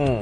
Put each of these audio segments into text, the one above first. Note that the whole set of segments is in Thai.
อืม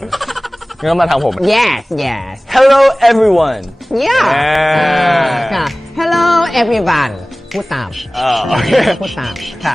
งั้นก็มาทางผม yes yes Hello everyone yeah อ่าค่ะ hello everyone พูดตามเออโอเคพูดตามค่ะ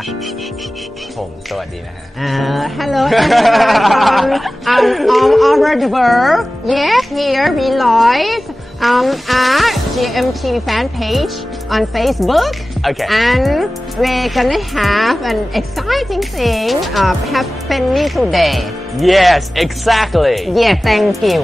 ผมสวัสดีนะฮะ Uh, hello everyone from um, all over the world. Yeah, here we live um, at GMTV fan page on Facebook. Okay. And we're gonna have an exciting thing uh, happening today. Yes exactly Yeah, thank you.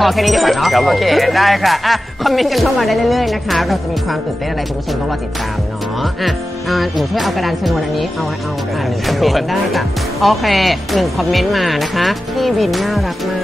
พอแค่นี้ดีกว่าเนาะครับผม โอเคได้ค่ะอะ คอมเมนต์กันเข้ามาได้เรื่อยๆนะคะ เราจะมีความตื่นเต้นอะไรคุณผู้ชมต้องรอติดตามเนาะอะอ่าหนูช่วยเอากระดานชนวนอันนี้เอาเอาอ่าหนึ่งคอมเมนต์ได้ค่ะ โอเคหนึ่งคอมเมนต์มานะคะ พี่วินน่ารักมาก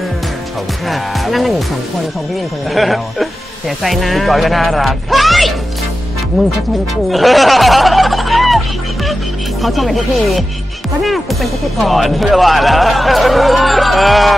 ขอบคุณครับะนั่งกันอยู่สองคนชมพี่วินคนเดียว เสียใจนะ พี่ก้อยก็น่ารักเฮ้ยมึงเขาชมกู เขาชมเป็นพิธี ก็แน่กูเป็นพิธีกก่อนรเพื่อว่าแล้วเออ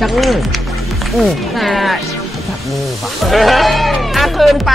จับมืออืมอ่าจับมือว่ะอะคืนไป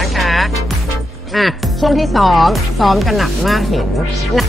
นะคะ อะ ช่วงที่ซ้อมซ้อมกันหนักมากเห็นนะ